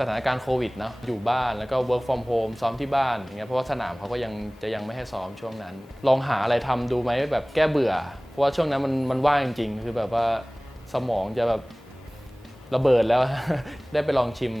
สถานการณ์โควิดเนาะอยู่บ้านแล้วก็ work from home ซ้อมที่บ้านอย่างเงี้ยเพราะว่าสนามเขาก็ยังจะยังไม่ให้ซ้อมช่วงนั้น ลองหาอะไรทำดูไหมแบบแก้เบื่อ เพราะว่าช่วงนั้นมันมันว่างจริงๆ คือแบบว่าสมองจะแบบระเบิดแล้ว ได้ไปลองชิม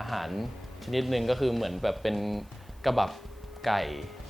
อาหารชนิดหนึ่งก็คือเหมือนแบบเป็นกระบับไก่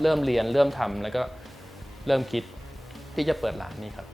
เริ่มเรียนเริ่มทำแล้วก็เริ่มคิดที่จะเปิดร้านนี้ครับ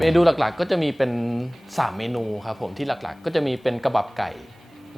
เมนูหลักๆ ก็จะมีเป็น 3 เมนูครับผมที่หลักๆ ก็จะมีเป็นกระบับไก่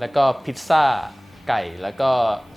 แล้วก็พิซซ่าไก่แล้วก็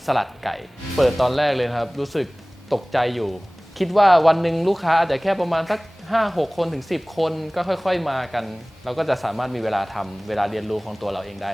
สลัดไก่ เปิดตอนแรกเลยครับ รู้สึกตกใจอยู่ คิดว่าวันหนึ่งลูกค้าอาจจะแค่ประมาณสัก 5-6 คนถึง 10 คนก็ค่อย ๆมากัน เราก็จะสามารถมีเวลาทำเวลาเรียนรู้ของตัวเราเองได้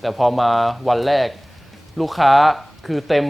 แต่พอมาวันแรกลูกค้าคือเต็ม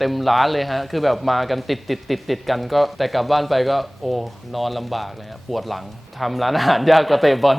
เต็มร้านเลยฮะ คือแบบมากันติดติดติดติดกันก็แต่กลับบ้านไปก็โอ้นอนลำบากเลยฮะปวดหลังทำร้านอาหารยากกว่าเตะบอล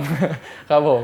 ครับผม